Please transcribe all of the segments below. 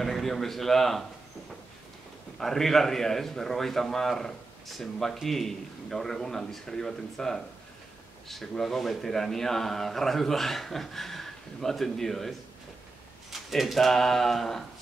Janek dion bezala, harrigarria ez, berrogeita mar zenbaki gaur egun aldizkari batentzat sekulako veterania gradua ematen dio, ez? Eta,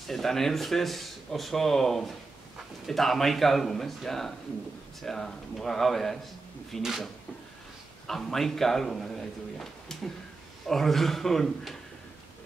eta nire ustez oso, eta amaika album, ez? Ja, zera, mugagabea, ez? Infinito. Amaika album, ez gaitu ja. Orduan,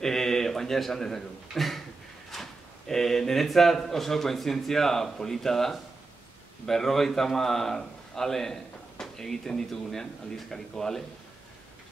eh, baina esan dezakegu. E, niretzat oso koinzientzia polita da, berrogeita mar ale egiten ditugunean, aldizkariko ale,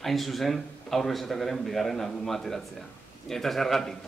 hain zuzen aurbezetakaren bigarren albuma ateratzea. Eta zergatik.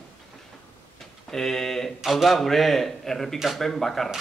E, hau da gure errepikapen bakarra.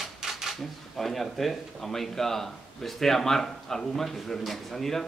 Baina arte, amaika beste amar albumak ezberdinak izan dira,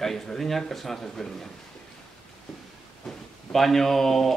gai ezberdinak, personaz ezberdinak. Baino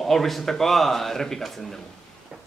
aurrizetakoa errepikatzen dugu.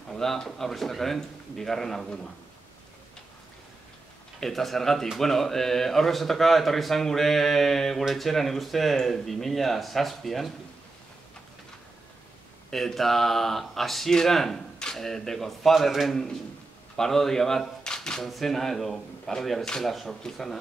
Hau da, aurrizetakaren bigarren albuma. Eta zergatik, bueno, e, aurrizetaka etorri izan gure gure etxera nik uste 2000 zazpian. Eta hasieran e, The Godfatherren parodia bat izan zena, edo parodia bezala sortu zena,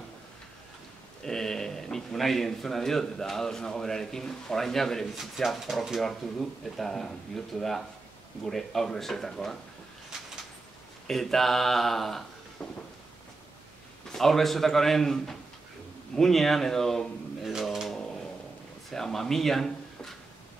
e, nik unai entzuna diot eta ados nago berarekin, orain ja bere bizitzea propio hartu du eta bihurtu da gure aurrezetakoa. Eta aurrezetakoaren muinean edo, edo zera, mamilan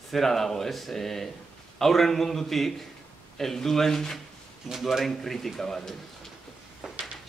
zera dago, ez? E, aurren mundutik helduen munduaren kritika bat, ez?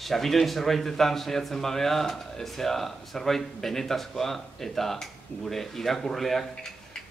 Xabiroin zerbaitetan saiatzen bagea, ezea zerbait benetazkoa eta gure irakurleak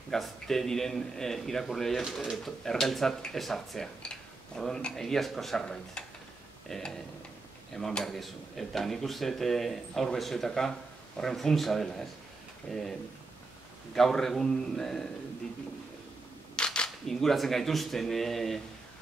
gazte diren e, irakurleak e, ergeltzat ez hartzea. Orduan, egiazko zerbait e, eman behar dizu. Eta nik uste eta aur bezuetaka horren funtza dela, ez? E, gaur egun e, di, inguratzen gaituzten e,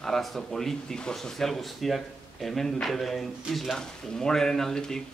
arazto politiko, sozial guztiak hemen dute beren isla, humorearen aldetik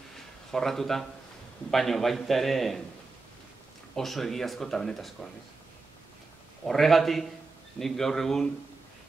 jorratuta, baino baita ere oso egiazko eta benetazkoa. Horregatik, nik gaur egun,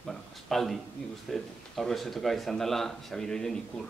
bueno, espaldi, nik uste, aurre ezetoka izan dela Xabiroiren ikur.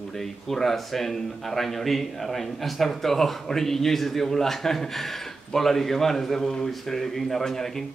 Gure ikurra zen arrain hori, arrain astarto hori inoiz ez diogula bolarik eman, ez dugu izterekin arrainarekin,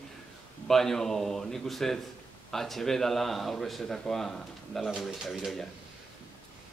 baino nik uste HB dala aurrezetakoa dala gure xabiroia.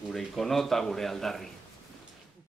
Gure ikono eta gure aldarri.